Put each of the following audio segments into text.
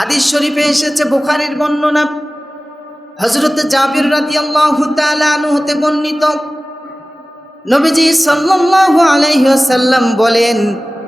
হাদিস শরীফে এসেছে বুখারির বর্ণনা। হজরত জাবির রাদিয়াল্লাহু তাআলা আনহু হতে বর্ণিত। নবীজি সাল্লাল্লাহু আলাইহি ওয়াসাল্লাম বলেন,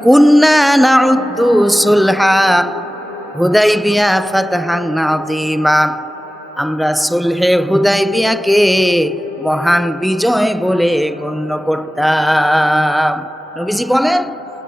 কুন্না সুলহা হুদাইবিয়া ফাতহান আযীমা। আমরা সুলহে হুদাইবিয়াকে মহান বিজয় বলে গণ্য করতাম। নবীজি বলেন,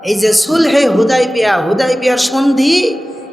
এই যে সুলহে হুদাইবিয়া, হুদাইবিয়ার সন্ধি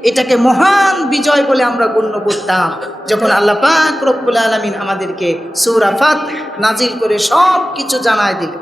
এটাকে মহান বিজয় বলে আমরা গণ্য করতাম। যখন আল্লাহ পাক রব্বুল আলমিন আমাদেরকে সৌরাফাত নাজিল করে সব কিছু জানায় দিল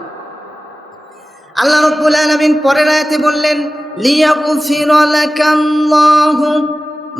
আল্লাহ রব্বুল আলমিন পরের আয়াতে বললেন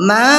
মা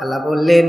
আল্লাহ বললেন,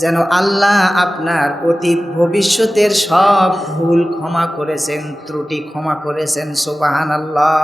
যেন আল্লাহ আপনার অতীত ভবিষ্যতের সব ভুল ক্ষমা করেছেন, ত্রুটি ক্ষমা করেছেন সুবাহান আল্লাহ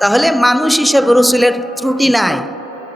তাহলে মানুষ হিসেবে রসুলের ত্রুটি নাই।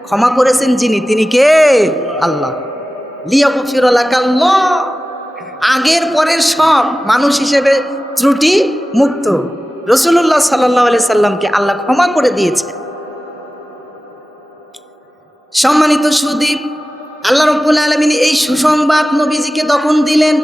ক্ষমা করেছেন যিনি, তিনি কে? আল্লাহ। লিয়াকুফিরাল্লাহ আগের পরের সব মানুষ হিসেবে ত্রুটি মুক্ত। রসুল্লাহ সাল্লাহ সাল্লামকে আল্লাহ ক্ষমা করে দিয়েছে সম্মানিত সুদীপ আল্লাহ রব্বুল আলমিন এই সুসংবাদ নবীজিকে তখন দিলেন।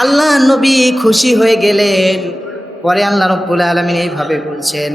আল্লাহ নবী খুশি হয়ে গেলেন। পরে আল্লাহ রব্বুল আলমিন এইভাবে বলছেন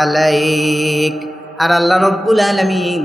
আলাইক। আর আল্লাহ রব্বুল আলমিন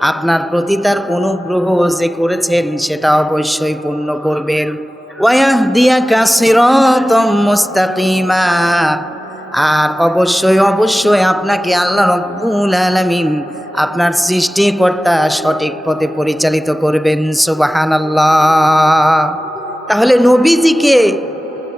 আপনার প্রতি তার অনুগ্রহ যে করেছেন, সেটা অবশ্যই পূর্ণ করবেন। ওয়াহ দিয়া কাসিরতম মুস্তাকিমা। আর অবশ্যই অবশ্যই আপনাকে আল্লাহ রব্বুল আলমিন আপনার সৃষ্টিকর্তা সঠিক পথে পরিচালিত করবেন সুবাহান আল্লাহ তাহলে নবীজিকে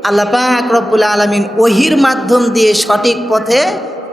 আল্লাহ পাক রব্বুল আলমিন ওহির মাধ্যম দিয়ে সঠিক পথে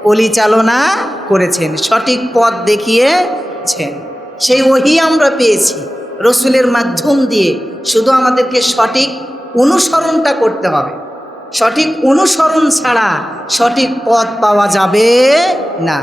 পরিচালনা করেছেন, সঠিক পথ দেখিয়েছেন। সেই ওহি আমরা পেয়েছি রসুলের মাধ্যম দিয়ে। শুধু আমাদেরকে সঠিক অনুসরণটা করতে হবে। সঠিক অনুসরণ ছাড়া সঠিক পথ পাওয়া যাবে না।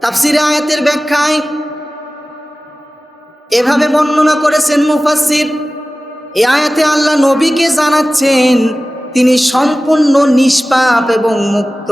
তাফসিরে আয়াতের ব্যাখ্যায় এভাবে বর্ণনা করেছেন মুফাসির এ আয়াতে আল্লাহ নবীকে জানাচ্ছেন, তিনি সম্পূর্ণ নিষ্পাপ এবং মুক্ত।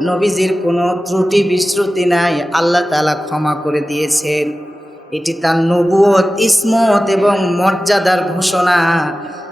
নবীজির কোনো ত্রুটি, বিশ্রুতি নাই, আল্লাহ তালা ক্ষমা করে দিয়েছেন। এটি তার নবুয়ত, ইসমত এবং মর্যাদার ঘোষণা।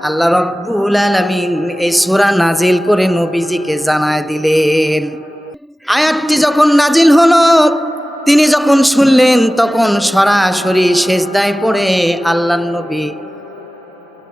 আল্লাহ রব্বুল আলমিন এই সোরা নাজিল করে নবীজিকে জানায় দিলেন। আয়াতটি যখন নাজিল হলো, তিনি যখন শুনলেন, তখন সরাসরি শেষদায় পড়ে আল্লাহ নবী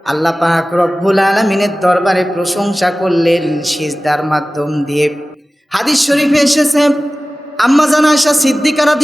আল্লাহ পাক রব্বুল আলমিনের দরবারে প্রশংসা করলেন শেষদার মাধ্যম দিয়ে। হাদিস শরীফে এসেছে, আম্মা জানা আশা সিদ্দিকারা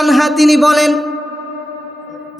আনহা, তিনি বলেন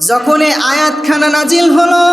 যখন এই আয়াতখানা নাজিল হলো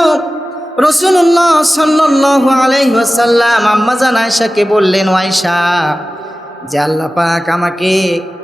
রসুল্লাহ সাল্লাহ আলাইসাল্লাম আম্মাজান আয়সাকে বললেন ওয়াইশা যে আল্লাহ পাক আমাকে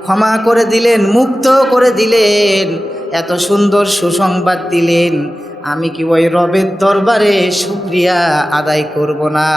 ক্ষমা করে দিলেন, মুক্ত করে দিলেন, এত সুন্দর সুসংবাদ দিলেন, আমি কি ওই রবের দরবারে শুক্রিয়া আদায় করব না?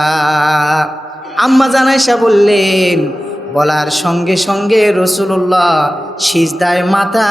আম্মা জানাইসা বললেন, বলার সঙ্গে সঙ্গে রসুল্লাহ সিজদায় মাথা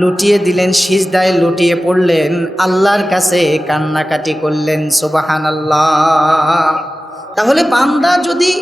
লুটিয়ে দিলেন, সিজদায় লুটিয়ে পড়লেন, আল্লাহর কাছে কান্নাকাটি করলেন সুবাহান আল্লাহ তাহলে বান্দা যদি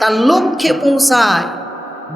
তার লক্ষ্যে পৌঁছায়,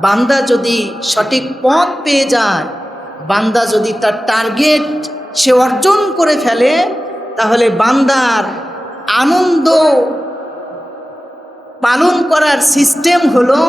বান্দা যদি সঠিক পথ পেয়ে যায়, বান্দা যদি তার টার্গেট সে অর্জন করে ফেলে, তাহলে বান্দার আনন্দ পালন করার সিস্টেম হলো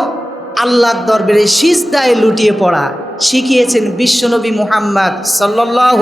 আল্লাহর দরবারে সিজদায় লুটিয়ে পড়া। শিখিয়েছেন বিশ্বনবী মুহাম্মদ সাল্লাহ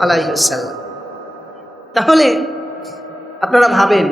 আলাইসাল্লাম তাহলে আপনারা ভাবেন,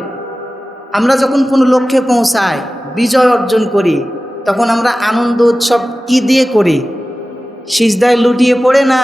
আমরা যখন কোনো লক্ষ্যে পৌঁছাই, বিজয় অর্জন করি, তখন আমরা আনন্দ উৎসব কী দিয়ে করি? সিজদায় লুটিয়ে পড়ে না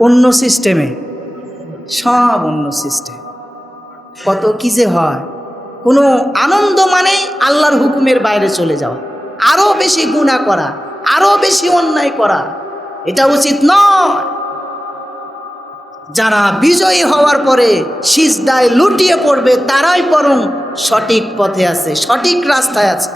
অন্য সিস্টেমে সব অন্য সিস্টেম কত কী যে হয়। কোনো আনন্দ মানেই আল্লাহর হুকুমের বাইরে চলে যাওয়া। আরও বেশি গুণা করা। আরও বেশি অন্যায় করা, এটা উচিত নয়। যারা বিজয়ী হওয়ার পরে সিজদায় লুটিয়ে পড়বে, তারাই বরং সঠিক পথে আছে, সঠিক রাস্তায় আছে।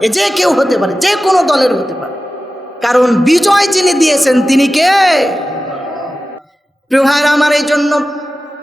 এ যে কেউ হতে পারে, যে কোনো দলের হতে পারে। কারণ বিজয় যিনি দিয়েছেন, তিনি কে? প্রিয় আমার এই জন্য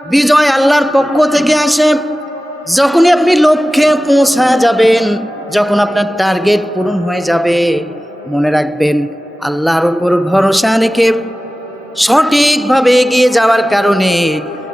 বিজয় আল্লাহর পক্ষ থেকে আসে। যখনই আপনি লক্ষ্যে পৌঁছা যাবেন, যখন আপনার টার্গেট পূরণ হয়ে যাবে মনে রাখবেন আল্লাহর উপর ভরসা রেখে সঠিকভাবে এগিয়ে যাওয়ার কারণে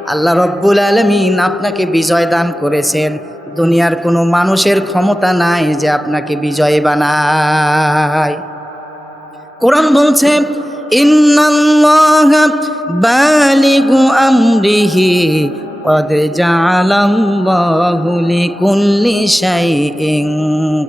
আল্লাহ রব্বুল আলমিন আপনাকে বিজয় দান করেছেন দুনিয়ার কোনো মানুষের ক্ষমতা নাই যে আপনাকে বিজয় বানায় কোরআন বলছে ইন্নাল্লাহ বালিগু আমরিহি قد جعل الله لكل شيء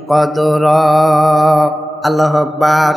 قدرا আল্লাহ আকবার।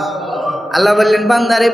আল্লাহ বললেন, বান্দারে,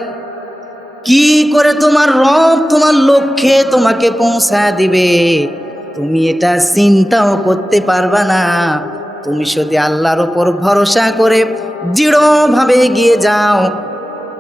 কি করে তোমার রব তোমার লক্ষ্যে তোমাকে পৌঁছায় দিবে? তুমি এটা চিন্তাও করতে পারবা না। তুমি শুধু আল্লাহর ওপর ভরসা করে দৃঢ়ভাবে এগিয়ে যাও,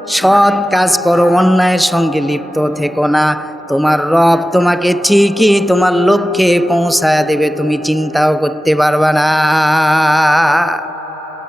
সৎ কাজ করো, অন্যায়ের সঙ্গে লিপ্ত থেকো না। তোমার রব তোমাকে ঠিকই তোমার লক্ষ্যে পৌঁছায় দেবে, তুমি চিন্তাও করতে পারবা না।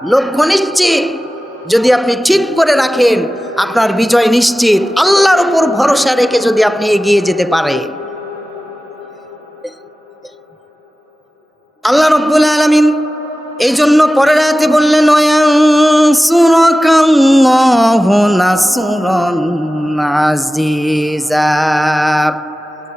লক্ষ্য নিশ্চিত। যদি আপনি ঠিক করে রাখেন, আপনার বিজয় নিশ্চিত। আল্লাহর উপর ভরসা রেখে যদি আপনি এগিয়ে যেতে পারে আল্লাহ রব্বুল আলমিন এই জন্য পরের রাতে বললেন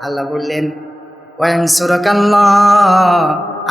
আল্লাহ বললেন ওয়াং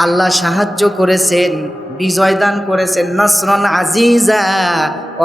আল্লাহ সাহায্য করেছেন। বিজয় দান করেছেন। নসরন আজিজা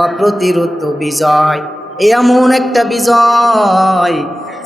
অপ্রতিরোধ বিজয়। এমন একটা বিজয়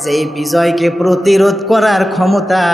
যে বিজয়কে প্রতিরোধ করার ক্ষমতা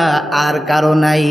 আর কারও নাই।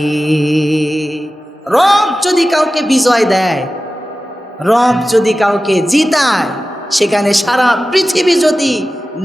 রব যদি কাউকে বিজয় দেয়, রব যদি কাউকে জিতায়, সেখানে সারা পৃথিবী যদি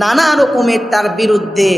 নানা রকমের তার বিরুদ্ধে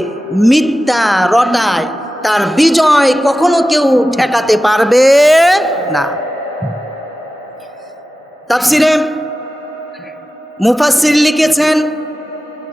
মিথ্যা রটায়, তার বিজয় কখনো কেউ ঠেকাতে পারবে না। তাফসিরে মুফাসির লিখেছেন,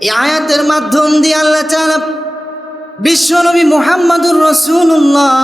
এই আয়াতের মাধ্যম দিয়ে আল্লাহ চালা বিশ্বনবী মোহাম্মদুর রসুল্লাহ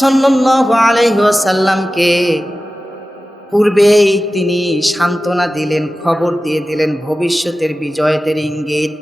সাল্লাহ আলহ্লামকে পূর্বেই তিনি সান্ত্বনা দিলেন, খবর দিয়ে দিলেন, ভবিষ্যতের বিজয়তের ইঙ্গিত।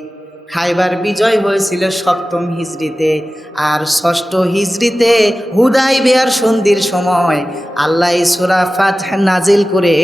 খাইবার বিজয় হয়েছিল সপ্তম হিজড়িতে। আর ষষ্ঠ হিজড়িতে হুদাই বেয়ার সন্ধির সময় আল্লাহ সুরা নাজিল করে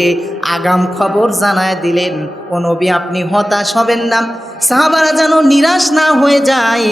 আগাম খবর জানায় দিলেন, ও নবী, আপনি হতাশ হবেন না। সাহাবারা যেন নিরাশ না হয়ে যায়।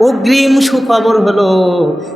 অগ্রিম সুখবর হলো,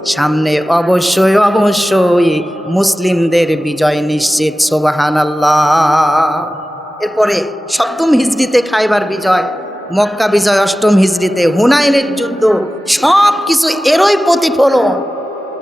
সামনে অবশ্যই অবশ্যই মুসলিমদের বিজয় নিশ্চিত সোবাহান আল্লাহ এরপরে সপ্তম হিজড়িতে খাইবার বিজয়। মক্কা বিজয় অষ্টম হিজড়িতে হুনাইনের যুদ্ধ সব কিছু এরই প্রতিফলন।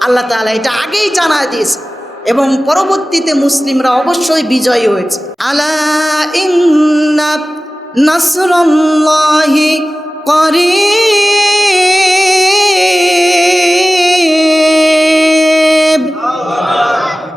আল্লাহ তালা এটা আগেই জানা দিয়েছে। এবং পরবর্তীতে মুসলিমরা অবশ্যই বিজয়ী হয়েছে। আলা করিব।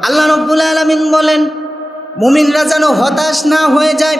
আল্লাহ রব্বুল আলমিন বলেন, মুমিনরা যেন হতাশ না হয়ে যায়,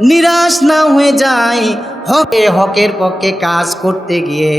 নিরাশ না হয়ে যায় হকে হকের পক্ষে কাজ করতে গিয়ে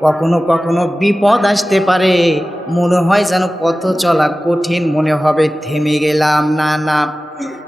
কখনো কখনো বিপদ আসতে পারে। মনে হয় যেন পথ চলা কঠিন মনে হবে, থেমে গেলাম। না না।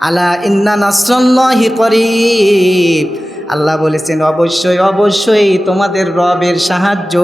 আলা ইন্না নাসরাল্লাহি করিব। আল্লাহ বলেছেন, অবশ্যই অবশ্যই তোমাদের রবের সাহায্য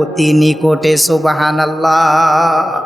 অতি নিকটে সুবাহান আল্লাহ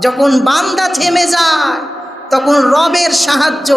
যখন বান্দা থেমে যায়, তখন রবের সাহায্য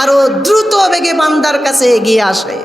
আরও দ্রুত বেগে বান্দার কাছে এগিয়ে আসে।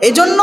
এই জন্য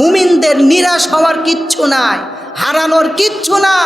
মুমিনদের নিরাশ হওয়ার কিচ্ছু নাই, হারানোর কিচ্ছু না।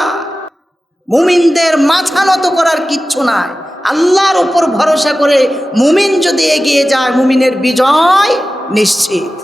মুমিনদের মাথা নত করার কিচ্ছু নাই। আল্লাহর উপর ভরসা করে মুমিন যদি এগিয়ে যায়, মুমিনের বিজয় নিশ্চিত।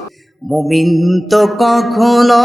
মুমিন তো কখনো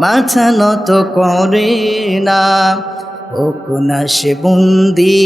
মাথা নত করে না। হোক না সে বন্দি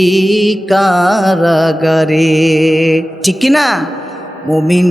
কারাগারে। ঠিক না মুমিন